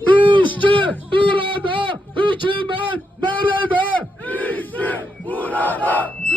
İşçi burada, hükümet nerede?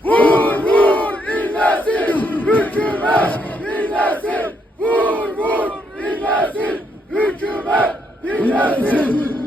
Vur vur inlesin hükümet inlesin vur vur inlesin hükümet inlesin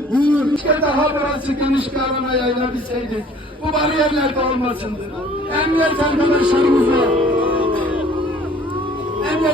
Keşke daha burası geniş bir alana yayılabilseydik. Bu bariyerler de olmasındır. Emniyet arkadaşlarımızla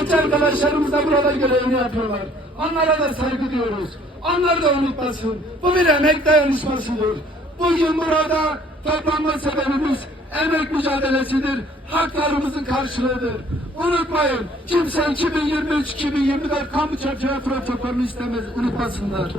Emniyetçi arkadaşlarımız da burada görevini yapıyorlar. Onlara da saygı duyuyoruz. Onları da unutmasın. Bu bir emek dayanışmasıdır. Bugün burada toplanma sebebimiz emek mücadelesidir. Haklarımızın karşılığıdır. Unutmayın kimse 2023-2024 kamu çerçeve protokolünü istemez. Unutmasınlar.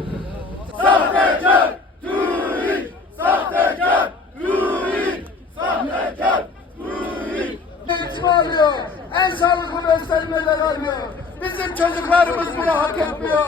Sahtekar Nuri Sahtekar Nuri Sahtekar Nuri Eğitim alıyor. En sağlıklı beslenmeler alıyor. Bizim çocuklarımız bunu hak etmiyor.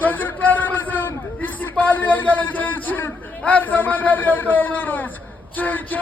Çocuklarımızın istikbaliye geleceği için her zaman her yerde oluruz. Çünkü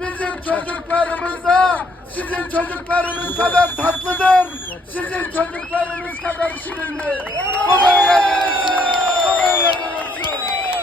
bizim çocuklarımız da sizin çocuklarınız kadar tatlıdır. Sizin çocuklarınız kadar şirindir. Bu böyle dursun. Bu böyle dursun.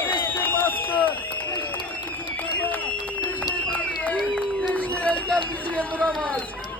Hiçbir baskı.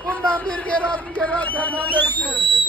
Bundan bir geri adım geri atanlar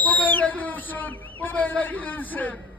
Bu böyle dursun, bu böyle gidilsin.